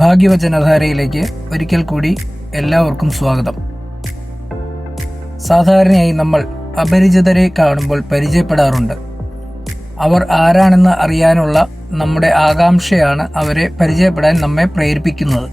ഭാഗ്യവചനധാരയിലേക്ക് ഒരിക്കൽ കൂടി എല്ലാവർക്കും സ്വാഗതം. സാധാരണയായി നമ്മൾ അപരിചിതരെ കാണുമ്പോൾ പരിചയപ്പെടാറുണ്ട്. അവർ ആരാണെന്ന് അറിയാനുള്ള നമ്മുടെ ആകാംക്ഷയാണ് അവരെ പരിചയപ്പെടാൻ നമ്മെ പ്രേരിപ്പിക്കുന്നത്.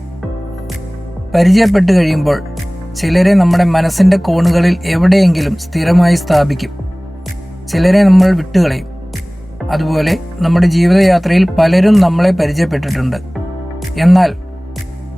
പരിചയപ്പെട്ട് കഴിയുമ്പോൾ ചിലരെ നമ്മുടെ മനസ്സിന്റെ കോണുകളിൽ എവിടെയെങ്കിലും സ്ഥിരമായി സ്ഥാപിക്കും. ചിലരെ നമ്മൾ വിട്ടുകളയും. അതുപോലെ നമ്മുടെ ജീവിതയാത്രയിൽ പലരും നമ്മളെ പരിചയപ്പെട്ടിട്ടുണ്ട്. എന്നാൽ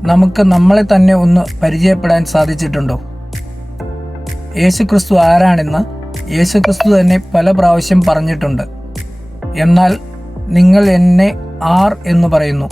നമുക്ക് നമ്മളെ തന്നെ ഒന്ന് പരിചയപ്പെടാൻ സാധിച്ചിട്ടുണ്ടോ? യേശുക്രിസ്തു ആരാണെന്ന് യേശുക്രിസ്തു തന്നെ പല പ്രാവശ്യം പറഞ്ഞിട്ടുണ്ട്. എന്നാൽ നിങ്ങൾ എന്നെ ആർ എന്ന് പറയുന്നു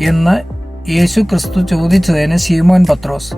എന്ന് യേശു ക്രിസ്തു ചോദിച്ചതിന് ശീമോൻ പത്രോസ്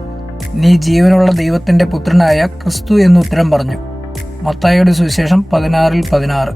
നീ ജീവനുള്ള ദൈവത്തിന്റെ പുത്രനായ ക്രിസ്തു എന്ന് ഉത്തരം പറഞ്ഞു. മത്തായിയുടെ സുവിശേഷം പതിനാറിൽ പതിനാറ്.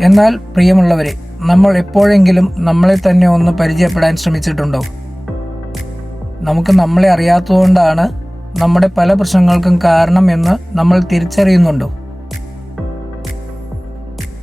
എന്നാൽ പ്രിയമുള്ളവരെ നമ്മൾ എപ്പോഴെങ്കിലും നമ്മളെ തന്നെ ഒന്ന് പരിചയപ്പെടാൻ ശ്രമിച്ചിട്ടുണ്ടോ? നമുക്ക് നമ്മളെ അറിയാത്തതുകൊണ്ടാണ് നമ്മുടെ പല പ്രശ്നങ്ങൾക്കും കാരണം എന്ന് നമ്മൾ തിരിച്ചറിയുന്നുണ്ടോ?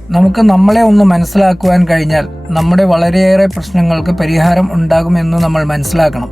നമുക്ക് നമ്മളെ ഒന്ന് മനസ്സിലാക്കുവാൻ കഴിഞ്ഞാൽ നമ്മുടെ വളരെയേറെ പ്രശ്നങ്ങൾക്ക് പരിഹാരം ഉണ്ടാകുമെന്ന് നമ്മൾ മനസ്സിലാക്കണം.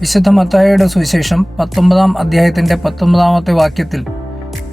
വിശുദ്ധ മത്തായയുടെ സുവിശേഷം പത്തൊമ്പതാം അധ്യായത്തിന്റെ പത്തൊമ്പതാമത്തെ വാക്യത്തിൽ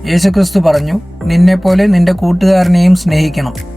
യേശുക്രിസ്തു പറഞ്ഞു നിന്നെപ്പോലെ നിന്റെ കൂട്ടുകാരനെയും സ്നേഹിക്കണം.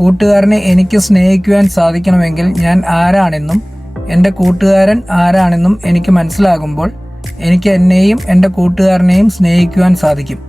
കൂട്ടുകാരനെ എനിക്ക് സ്നേഹിക്കുവാൻ സാധിക്കണമെങ്കിൽ ഞാൻ ആരാണെന്നും എന്റെ കൂട്ടുകാരൻ ആരാണെന്നും എനിക്ക് മനസ്സിലാകുമ്പോൾ എനിക്ക് എന്നെയും എന്റെ കൂട്ടുകാരനെയും സ്നേഹിക്കുവാൻ സാധിക്കും.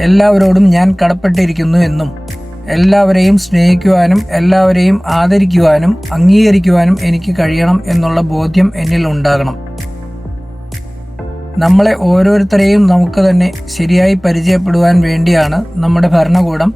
എല്ലാവരോടും ഞാൻ കടപ്പെട്ടിരിക്കുന്നു എന്നും എല്ലാവരെയും സ്നേഹിക്കുവാനും എല്ലാവരെയും ആദരിക്കുവാനും അംഗീകരിക്കുവാനും എനിക്ക് കഴിയണം എന്നുള്ള ബോധ്യം എന്നിൽ ഉണ്ടാകണം. നമ്മളെ ഓരോരുത്തരെയും നമുക്ക് തന്നെ ശരിയായി പരിചയപ്പെടുവാൻ വേണ്ടിയാണ് നമ്മുടെ ഭരണകൂടം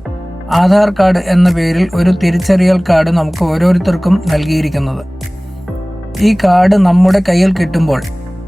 ആധാർ കാർഡ് എന്ന പേരിൽ ഒരു തിരിച്ചറിയൽ കാർഡ് നമുക്ക് ഓരോരുത്തർക്കും നൽകിയിരിക്കുന്നത്. ഈ കാർഡ് നമ്മുടെ കയ്യിൽ കിട്ടുമ്പോൾ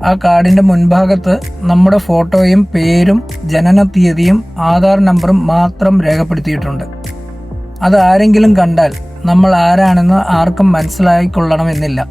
ആ കാർഡിന്റെ മുൻഭാഗത്ത് നമ്മുടെ ഫോട്ടോയും പേരും ജനന തീയതിയും ആധാർ നമ്പറും മാത്രം രേഖപ്പെടുത്തിയിട്ടുണ്ട്. അത് ആരെങ്കിലും കണ്ടാൽ നമ്മൾ ആരാണെന്ന് ആർക്കും മനസ്സിലായിക്കൊള്ളണമെന്നില്ല.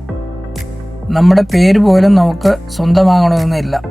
നമ്മുടെ പേര് പോലും നമുക്ക് സ്വന്തമാകണമെന്നില്ല.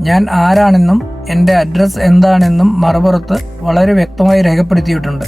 ഞാൻ ആരാണെന്നും എന്റെ അഡ്രസ്സ് എന്താണെന്നും മറുപുറത്ത് വളരെ വ്യക്തമായി രേഖപ്പെടുത്തിയിട്ടുണ്ട്.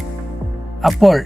അപ്പോൾ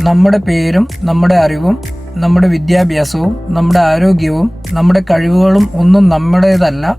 നമ്മുടെ പേരും നമ്മുടെ അറിവും നമ്മുടെ വിദ്യാഭ്യാസവും നമ്മുടെ ആരോഗ്യവും നമ്മുടെ കഴിവുകളും ഒന്നും നമ്മുടേതല്ല.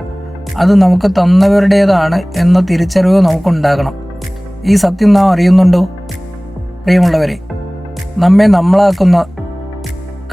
അത് നമുക്ക് തന്നവരുടേതാണ് എന്ന തിരിച്ചറിവ് നമുക്കുണ്ടാകണം. ഈ സത്യം നാം അറിയുന്നുണ്ടോ? പ്രിയമുള്ളവരെ നമ്മെ നമ്മളാക്കുന്ന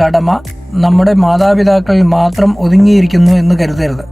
കടമ നമ്മുടെ മാതാപിതാക്കളിൽ മാത്രം ഒതുങ്ങിയിരിക്കുന്നു എന്ന് കരുതരുത്.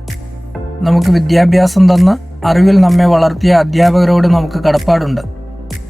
നമുക്ക് വിദ്യാഭ്യാസം തന്ന് അറിവിൽ നമ്മെ വളർത്തിയ അധ്യാപകരോട് നമുക്ക് കടപ്പാടുണ്ട്.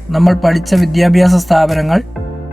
നമ്മൾ പഠിച്ച വിദ്യാഭ്യാസ സ്ഥാപനങ്ങൾ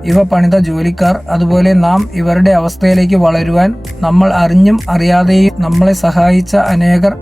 ഇവ പണിത ജോലിക്കാർ അതുപോലെ നാം ഇവരുടെ അവസ്ഥയിലേക്ക് വളരുവാൻ നമ്മൾ അറിഞ്ഞും അറിയാതെയും നമ്മളെ സഹായിച്ച അനേകർ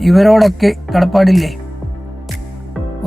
ഇവരോടൊക്കെ കടപ്പാടില്ലേ?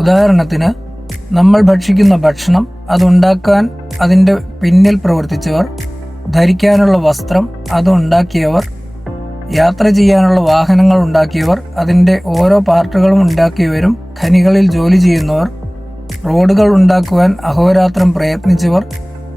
ഉദാഹരണത്തിന് നമ്മൾ ഭക്ഷിക്കുന്ന ഭക്ഷണം അതുണ്ടാക്കാൻ അതിന്റെ പിന്നിൽ പ്രവർത്തിച്ചവർ ധരിക്കാനുള്ള വസ്ത്രം അത് ഉണ്ടാക്കിയവർ യാത്ര ചെയ്യാനുള്ള വാഹനങ്ങൾ ഉണ്ടാക്കിയവർ അതിന്റെ ഓരോ പാർട്ടുകളും ഉണ്ടാക്കിയവരും ഖനികളിൽ ജോലി ചെയ്യുന്നവർ റോഡുകൾ ഉണ്ടാക്കുവാൻ അഹോരാത്രം പ്രയത്നിച്ചവർ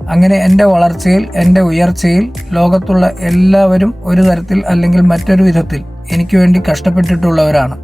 അങ്ങനെ എന്റെ വളർച്ചയിൽ എന്റെ ഉയർച്ചയിൽ ലോകത്തുള്ള എല്ലാവരും ഒരു തരത്തിൽ അല്ലെങ്കിൽ മറ്റൊരു വിധത്തിൽ എനിക്ക് വേണ്ടി കഷ്ടപ്പെട്ടിട്ടുള്ളവരാണ്.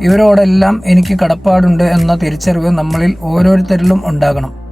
ഇവരോടെല്ലാം എനിക്ക് കടപ്പാടുണ്ട് എന്ന തിരിച്ചറിവ് നമ്മളിൽ ഓരോരുത്തരിലും ഉണ്ടാകണം.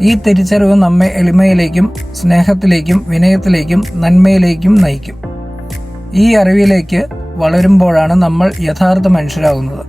ഈ തിരിച്ചറിവ് നമ്മെ എളിമയിലേക്കും സ്നേഹത്തിലേക്കും വിനയത്തിലേക്കും നന്മയിലേക്കും നയിക്കും. ഈ അറിവിലേക്ക് വളരുമ്പോഴാണ് നമ്മൾ യഥാർത്ഥ മനുഷ്യരാകുന്നത്.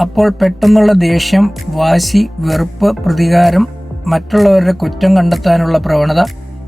അപ്പോൾ പെട്ടെന്നുള്ള ദേഷ്യം വാശി വെറുപ്പ് പ്രതികാരം മറ്റുള്ളവരുടെ കുറ്റം കണ്ടെത്താനുള്ള പ്രവണത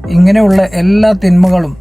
ഇങ്ങനെയുള്ള എല്ലാ തിന്മകളും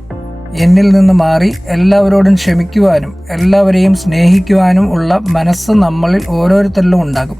എന്നിൽ നിന്ന് മാറി എല്ലാവരോടും ക്ഷമിക്കുവാനും എല്ലാവരെയും സ്നേഹിക്കുവാനും ഉള്ള മനസ്സ് നമ്മളിൽ ഓരോരുത്തരിലും ഉണ്ടാകും.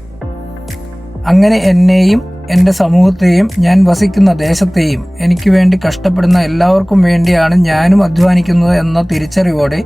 അങ്ങനെ എന്നെയും എന്റെ സമൂഹത്തെയും ഞാൻ വസിക്കുന്ന ദേശത്തെയും എനിക്ക് വേണ്ടി കഷ്ടപ്പെടുന്ന എല്ലാവർക്കും വേണ്ടിയാണ് ഞാനും അധ്വാനിക്കുന്നത് എന്ന തിരിച്ചറിവോടെ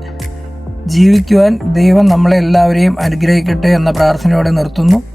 ജീവിക്കുവാൻ ദൈവം നമ്മളെ എല്ലാവരെയും അനുഗ്രഹിക്കട്ടെ എന്ന പ്രാർത്ഥനയോടെ നിർത്തുന്നു.